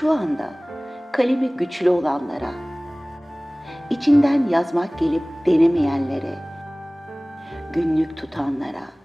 Şu anda kalemi güçlü olanlara, içinden yazmak gelip denemeyenlere, günlük tutanlara,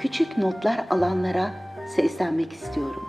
küçük notlar alanlara seslenmek istiyorum.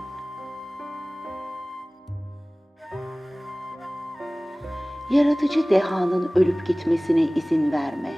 Yaratıcı dehanın ölüp gitmesine izin verme.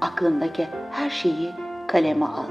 Aklındaki her şeyi kaleme al.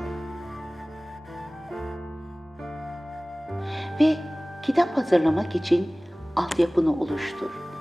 Ve kitap hazırlamak için altyapını oluştur.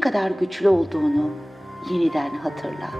Ne kadar güçlü olduğunu yeniden hatırla.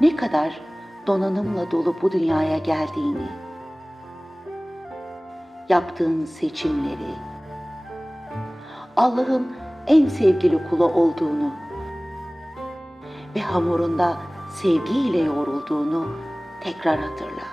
Ne kadar donanımla dolu bu dünyaya geldiğini, yaptığın seçimleri, Allah'ın en sevgili kulu olduğunu ve hamurunda sevgiyle yoğrulduğunu tekrar hatırla.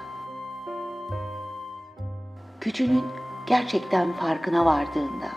Gücünün gerçekten farkına vardığında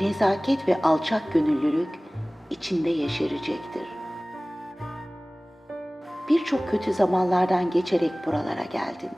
nezaket ve alçak gönüllülük içinde yeşerecektir. Birçok kötü zamanlardan geçerek buralara geldin.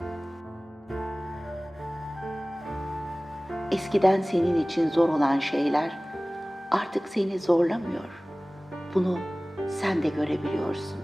Eskiden senin için zor olan şeyler artık seni zorlamıyor. Bunu sen de görebiliyorsun.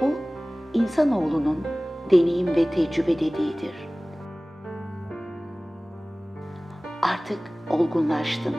Bu insanoğlunun deneyim ve tecrübe dediğidir. Artık olgunlaştın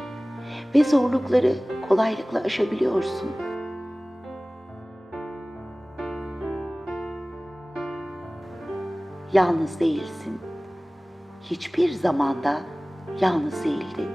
ve zorlukları kolaylıkla aşabiliyorsun. Yalnız değilsin. Hiçbir zamanda yalnız değildin.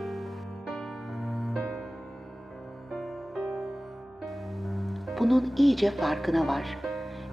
Bunun iyice farkına var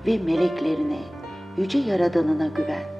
ve meleklerine, yüce yaradanına güven.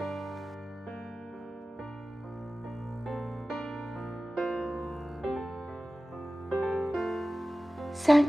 Sen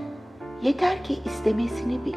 yeter ki istemesini bil.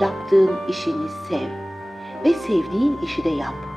Yaptığın işini sev ve sevdiğin işi de yap.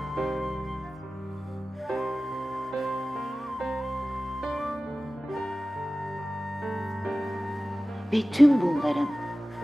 Ve tüm bunların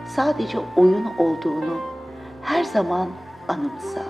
sadece oyun olduğunu her zaman anımsa.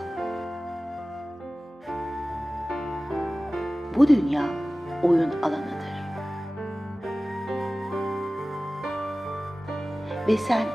Bu dünya oyun alanıdır. Ve sen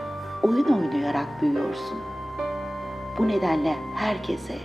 oyun oynayarak büyüyorsun. Bu nedenle herkese,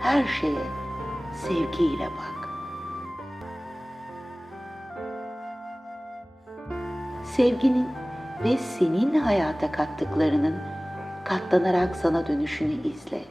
her şeye sevgiyle bak. Sevginin ve senin hayata kattıklarının katlanarak sana dönüşünü izle.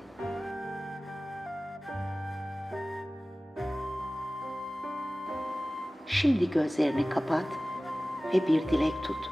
Şimdi gözlerini kapat ve bir dilek tut.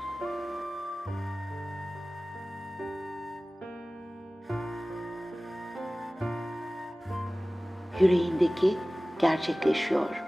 Yüreğindeki gerçekleşiyor.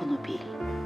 Bunu bil.